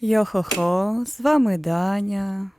Йо-хо-хо, з вами Даня.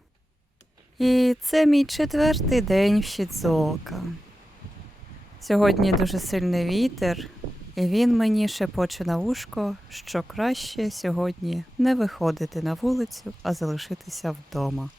І це мій четвертий день в Шідзуока. Сьогодні дуже сильний вітер, і він мені шепоче на вушко, що краще сьогодні не виходити на вулицю, а залишитися вдома.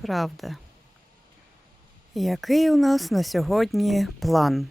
Правда. Який у нас на сьогодні план?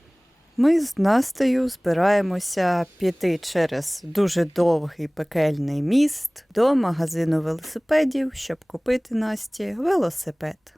Ми з Настею збираємося піти через дуже довгий пекельний міст до магазину велосипедів, щоб купити Насті велосипед.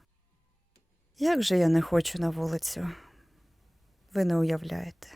Як же я не хочу на вулицю? Ви не уявляєте.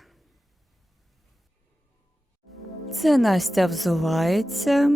Це Настя взувається,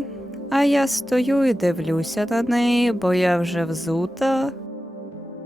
а я стою і дивлюся на неї, бо я вже взута.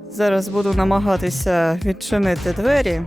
Зараз буду намагатися відчинити двері.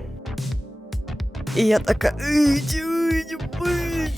І я така «Ить, ить,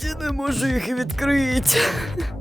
ить, не можу їх відкрити.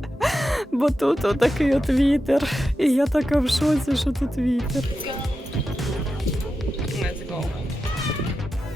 Бо тут отакий от вітер. І я така в шоці, що тут вітер.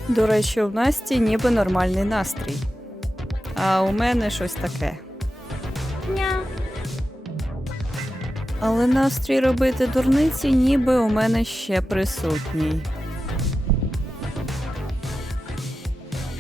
До речі, у Насті ніби нормальний настрій. А у мене щось таке. Але настрій робити дурниці ніби у мене ще присутній.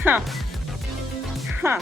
Ха. Ха.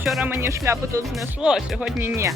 Вчора мені шляпу тут знесло, сьогодні ні.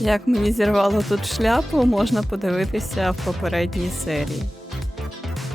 Як мені зірвало тут шляпу, можна подивитися в попередній серії.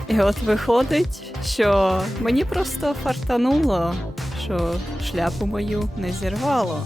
І от виходить, що мені просто фартануло, що шляпу мою не зірвало,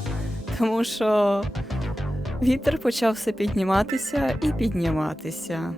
тому що вітер почав все підніматися і підніматися.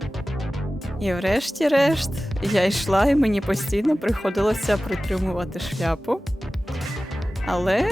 І врешті-решт я йшла, і мені постійно приходилося притримувати шляпу. Але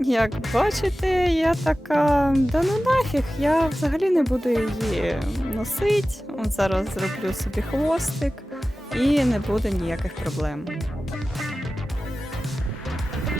як бачите, я така, да ну нафіг, я взагалі не буду її носити. От зараз зроблю собі хвостик і не буде ніяких проблем.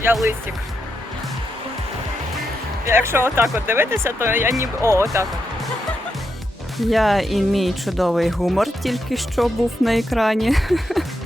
Я лисик. Якщо отак от дивитися, то я ніби. О, отак. от. Я і мій чудовий гумор тільки що був на екрані.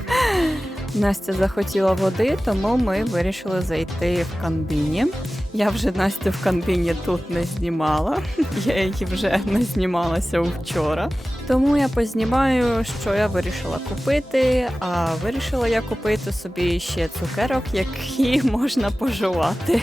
Настя захотіла води, тому ми вирішили зайти в канбіні. Я вже Настю в канбіні тут не знімала. Я її вже не знімалася вчора. Тому я познімаю, що я вирішила купити. А вирішила я купити собі ще цукерок, які можна пожувати,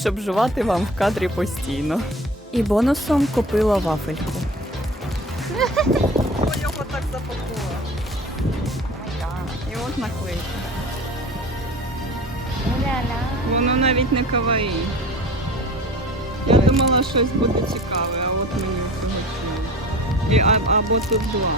щоб жувати вам в кадрі постійно. І бонусом купила вафельку. От наклейка. Воно навіть не каваї. Я думала, щось буде цікаве, а от мені цього І, а, або тут два.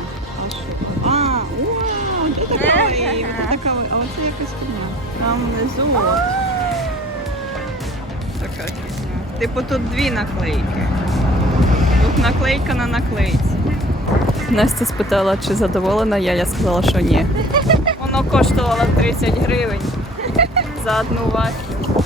А що? А, о, де така каваї? Така? А оце якась фігня. Там внизу. Така фігня. Типу тут дві наклейки. Тут наклейка на наклейці. Настя спитала, чи задоволена я, я сказала, що ні. Воно коштувало 30 гривень за одну вафлю.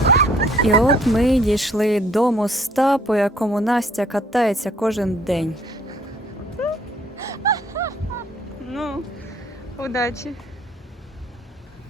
І от ми дійшли до моста, по якому Настя катається кожен день. Ну, удачі.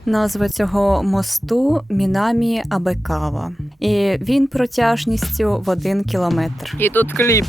Назва цього мосту Мінамі Абекава. І він протяжністю в один кілометр. І тут кліп.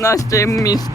Настя і міст.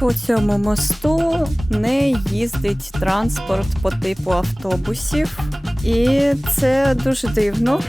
По цьому мосту не їздить транспорт по типу автобусів, і це дуже дивно.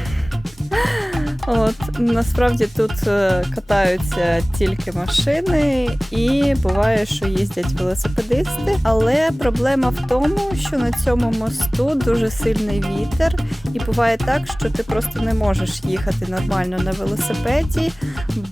От насправді тут е, катаються тільки машини, і буває, що їздять велосипедисти. Але проблема в тому, що на цьому мосту дуже сильний вітер, і буває так, що ти просто не можеш їхати нормально на велосипеді,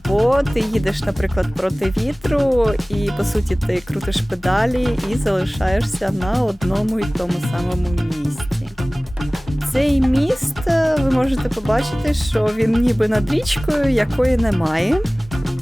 бо ти їдеш, наприклад, проти вітру, і по суті ти крутиш педалі і залишаєшся на одному і тому самому місці. Цей міст е, ви можете побачити, що він ніби над річкою, якої немає.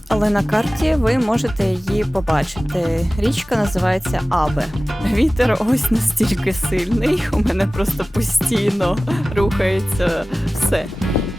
Але на карті ви можете її побачити. Річка називається Абе. Вітер ось настільки сильний, у мене просто постійно рухається все.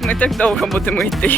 Ми так довго будемо йти.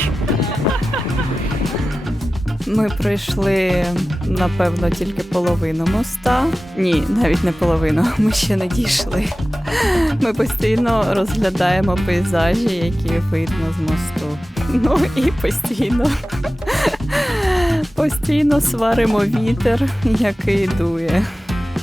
Ми пройшли, напевно, тільки половину моста. Ні, навіть не половину. Ми ще не дійшли. Ми постійно розглядаємо пейзажі, які видно з мосту. Ну і постійно. Постійно сваримо вітер, який дує.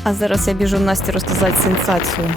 А зараз я біжу Насті розказати сенсацію.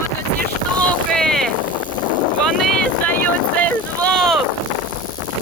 От ці штуки! Вони здають цей звук!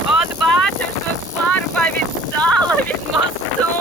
От бачиш, тут фарба відстала від мосту!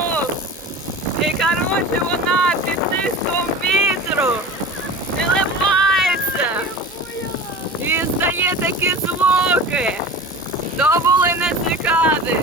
І коротше вона під тиском вітру виливається! І здає такі звуки! То були не цикади!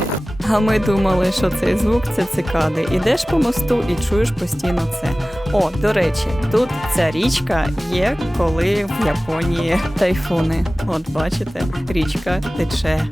А ми думали, що цей звук це цикади. Ідеш по мосту і чуєш постійно це. О, до речі, тут ця річка є, коли в Японії тайфуни. От бачите, річка тече.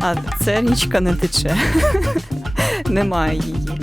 А ця річка не тече. Немає її.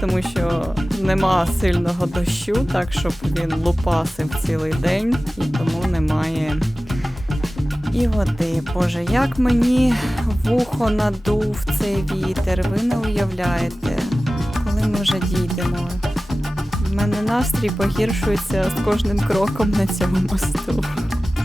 Тому що нема сильного дощу, так щоб він лупасив цілий день, і тому немає і води. Боже, як мені вухо надув цей вітер, ви не уявляєте, коли ми вже дійдемо. В мене настрій погіршується з кожним кроком на цьому мосту.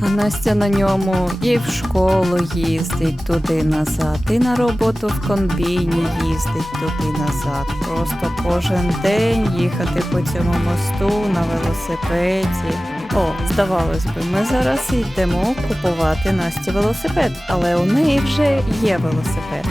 А Настя на ньому і в школу їздить туди назад, і на роботу в комбіні їздить туди назад. Просто кожен день їхати по цьому мосту на велосипеді. О, здавалось би, ми зараз йдемо купувати Насті велосипед, але у неї вже є велосипед.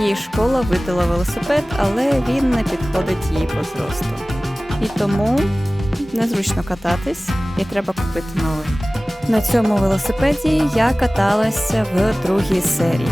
Її школа видала велосипед, але він не підходить їй по зросту. І тому незручно кататись і треба купити новий. На цьому велосипеді я каталася в другій серії.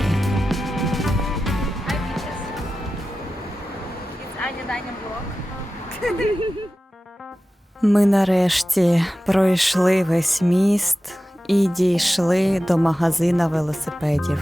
Ми нарешті пройшли весь міст і дійшли до магазина велосипедів.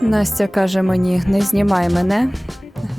Настя каже мені: не знімай мене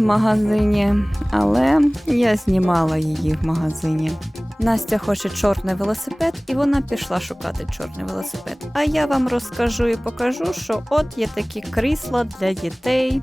в магазині, але я знімала її в магазині. Настя хоче чорний велосипед, і вона пішла шукати чорний велосипед. А я вам розкажу і покажу, що от є такі крісла для дітей,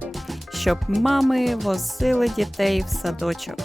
щоб мами возили дітей в садочок.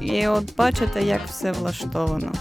І от бачите, як все влаштовано.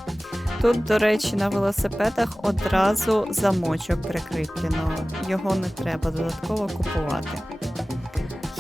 Тут, до речі, на велосипедах одразу замочок прикріплено. Його не треба додатково купувати.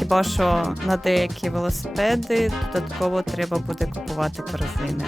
Хіба що на деякі велосипеди додатково треба буде купувати корзини.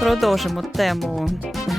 Продовжимо тему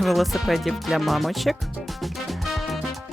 велосипедів для мамочок.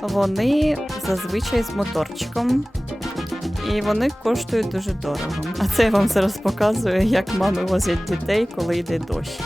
Вони зазвичай з моторчиком, і вони коштують дуже дорого. А це я вам зараз показую, як мами возять дітей, коли йде дощ.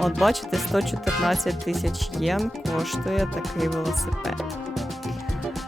От бачите, 114 тисяч єн коштує такий велосипед.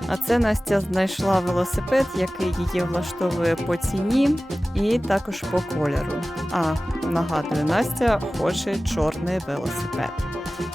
А це Настя знайшла велосипед, який її влаштовує по ціні і також по кольору. А нагадую, Настя хоче чорний велосипед,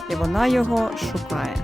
і вона його шукає.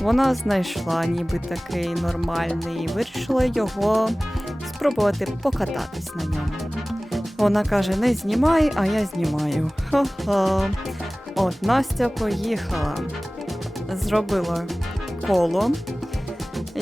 Вона знайшла ніби такий нормальний і вирішила його спробувати покататись на ньому. Вона каже: не знімай, а я знімаю. Ха-ха. От Настя поїхала, зробила коло.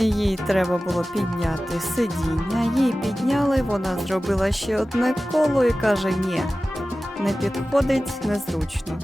Їй треба було підняти сидіння. Їй підняли, вона зробила ще одне коло і каже: ні, не підходить, незручно.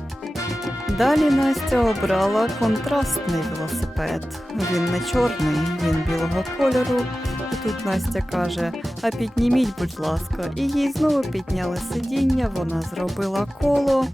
Далі Настя обрала контрастний велосипед. Він не чорний, він білого кольору. І тут Настя каже: А підніміть, будь ласка. І їй знову підняли сидіння, вона зробила коло.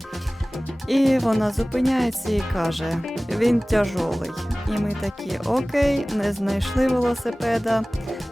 І вона зупиняється і каже: він тяжолий. І ми такі, окей, не знайшли велосипеда,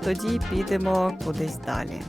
тоді підемо кудись далі.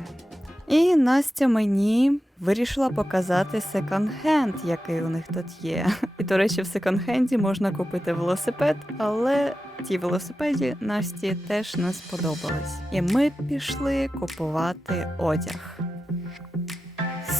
І Настя мені вирішила показати секонд-хенд, який у них тут є. І, до речі, в секонд-хенді можна купити велосипед, але ті велосипеді Насті теж не сподобались. І ми пішли купувати одяг.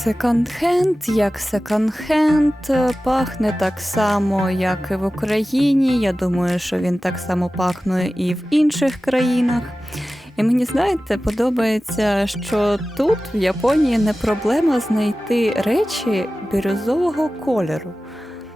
Секонд-хенд, як секонд-хенд, пахне так само, як і в Україні. Я думаю, що він так само пахне і в інших країнах. І мені знаєте, подобається, що тут в Японії не проблема знайти речі бірюзового кольору.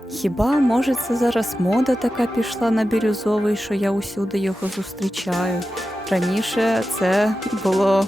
Хіба може це зараз мода така пішла на бірюзовий, що я усюди його зустрічаю? Раніше це було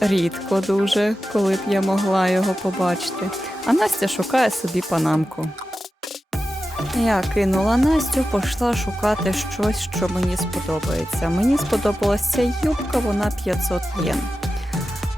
рідко дуже, коли б я могла його побачити. А Настя шукає собі панамку. Я кинула Настю, пішла шукати щось, що мені сподобається. Мені сподобалася ця юбка, вона 500 єн.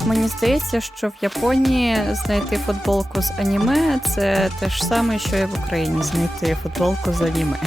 Мені здається, що в Японії знайти футболку з аніме це те ж саме, що і в Україні знайти футболку з аніме.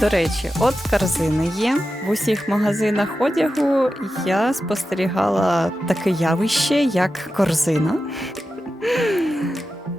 До речі, от корзини є. В усіх магазинах одягу я спостерігала таке явище, як корзина.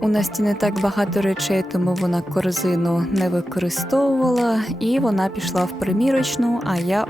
У Насті не так багато речей, тому вона корзину не використовувала, і вона пішла в примірочну, а я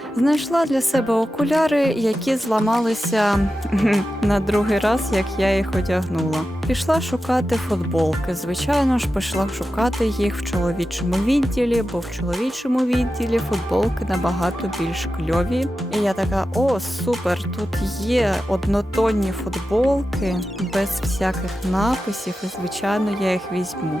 знайшла для себе окуляри, які зламалися на другий раз, як я їх одягнула. Пішла шукати футболки. Звичайно ж, пішла шукати їх в чоловічому відділі, бо в чоловічому відділі футболки набагато більш кльові. І я така: о, супер! Тут є однотонні футболки без всяких написів, і звичайно я їх візьму.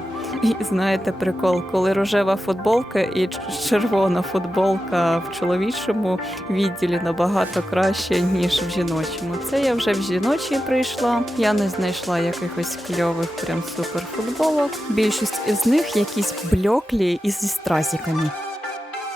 І знаєте, прикол, коли рожева футболка і червона футболка в чоловічому відділі набагато краще, ніж в жіночому. Це я вже в жіночій прийшла. Я не знайшла якихось кльових прям супер футболок. Більшість із них якісь блеклі і зі стразиками.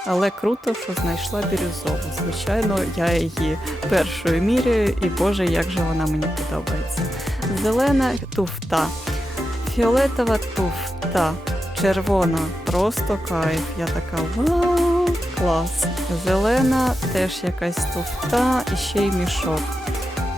Але круто, що знайшла бірюзову. Звичайно, я її першою міряю, і боже, як же вона мені подобається. Зелена туфта, фіолетова туфта, червона, просто кайф. Я така вау, клас. Зелена теж якась туфта і ще й мішок.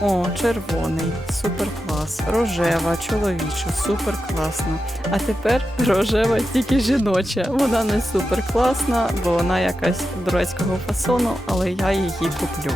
О, червоний, супер клас. Рожева, чоловіча, супер класно. А тепер рожева тільки жіноча. Вона не супер класна, бо вона якась дурацького фасону, але я її куплю.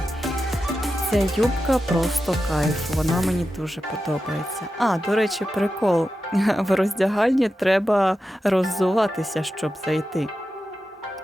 Ця юбка просто кайф, вона мені дуже подобається. А, до речі, прикол. В роздягальні треба роззуватися, щоб зайти.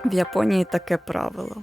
В Японії таке правило.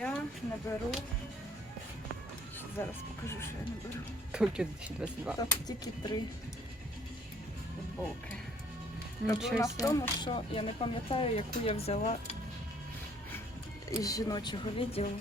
Я не беру. Зараз покажу, що я не беру. Токіо 2022. Так, тільки три футболки. Проблема в тому, що я не пам'ятаю, яку я взяла із жіночого відділу.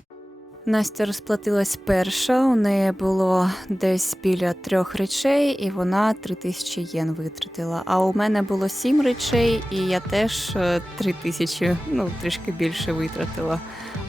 Настя розплатилась перша. У неї було десь біля трьох речей, і вона три тисячі єн витратила. А у мене було сім речей, і я теж е, три тисячі, ну трішки більше витратила.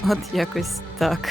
От якось так.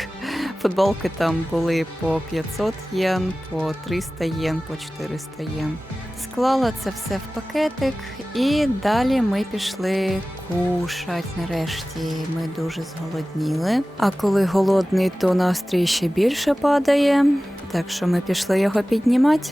Футболки там були по 500 єн, по 300 єн, по 400 єн. Склала це все в пакетик, і далі ми пішли кушать. Нарешті ми дуже зголодніли. А коли голодний, то настрій ще більше падає. Так що ми пішли його піднімати.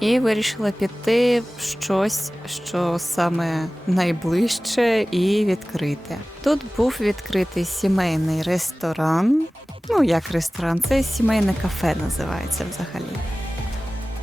І вирішила піти в щось, що саме найближче і відкрите. Тут був відкритий сімейний ресторан. Ну, як ресторан, це сімейне кафе називається взагалі.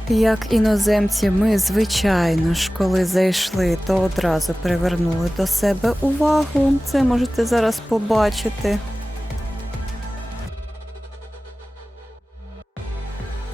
Як іноземці, ми, звичайно ж, коли зайшли, то одразу привернули до себе увагу. Це можете зараз побачити.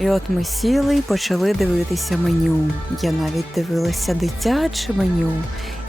І от ми сіли і почали дивитися меню. Я навіть дивилася дитяче меню,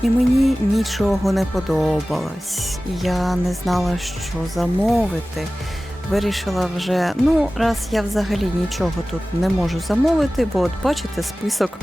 і мені нічого не подобалось. Я не знала, що замовити. Вирішила вже, ну, раз я взагалі нічого тут не можу замовити, бо от бачите список,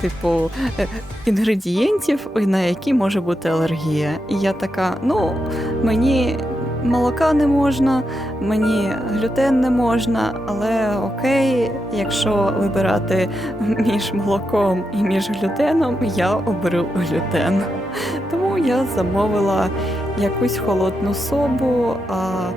типу, е, інгредієнтів, на які може бути алергія. І я така, ну, мені молока не можна, мені глютен не можна, але окей, якщо вибирати між молоком і між глютеном, я оберу глютен. Тому я замовила якусь холодну собу, а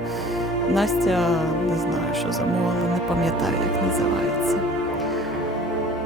Настя не знаю, що замовила, не пам'ятаю, як називається.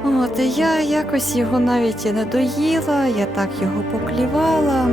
От, і я якось його навіть і не доїла, я так його поклівала,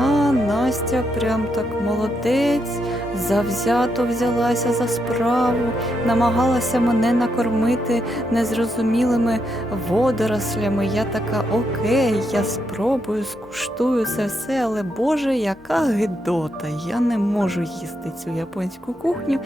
а Настя прям так молодець, завзято взялася за справу, намагалася мене накормити незрозумілими водорослями. Я така, окей, я спробую, скуштую це все, але Боже, яка гидота! Я не можу їсти цю японську кухню.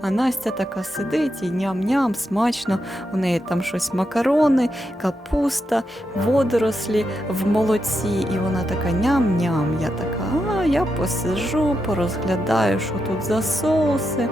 А Настя така сидить і ням-ням, смачно. У неї там щось макарони, капуста, водорослі в молоці. І вона така ням-ням. Я така, а я посижу, порозглядаю, що тут за соуси,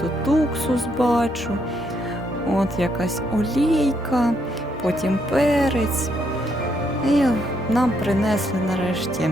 тут уксус бачу. От якась олійка, потім перець. І нам принесли нарешті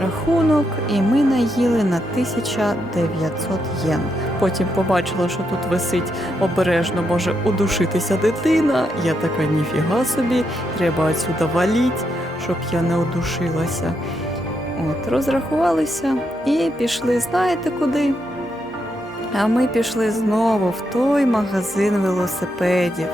рахунок, і ми наїли на 1900 єн. Потім побачила, що тут висить обережно може удушитися дитина. Я така ніфіга собі, треба отсюда валіть, щоб я не одушилася. От, розрахувалися і пішли, знаєте куди? А ми пішли знову в той магазин велосипедів.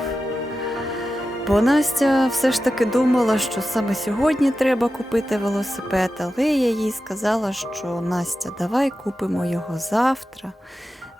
Бо Настя все ж таки думала, що саме сьогодні треба купити велосипед, але я їй сказала, що Настя, давай купимо його завтра.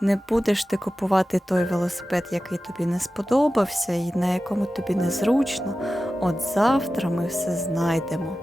Не будеш ти купувати той велосипед, який тобі не сподобався і на якому тобі незручно. От завтра ми все знайдемо.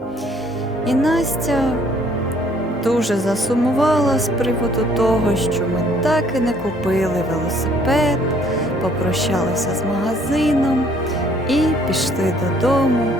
І Настя дуже засумувала з приводу того, що ми так і не купили велосипед, попрощалися з магазином і пішли додому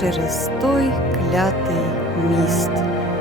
через той клятий міст,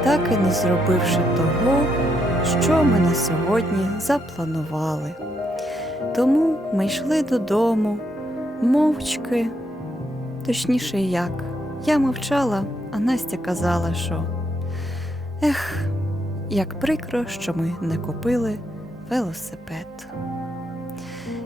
так і не зробивши того, що ми на сьогодні запланували. Тому ми йшли додому, мовчки, точніше як. Я мовчала, а Настя казала, що ех, як прикро, що ми не купили велосипед.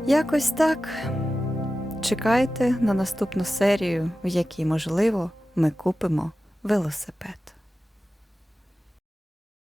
Якось так. Чекайте на наступну серію, в якій, можливо, ми купимо велосипед.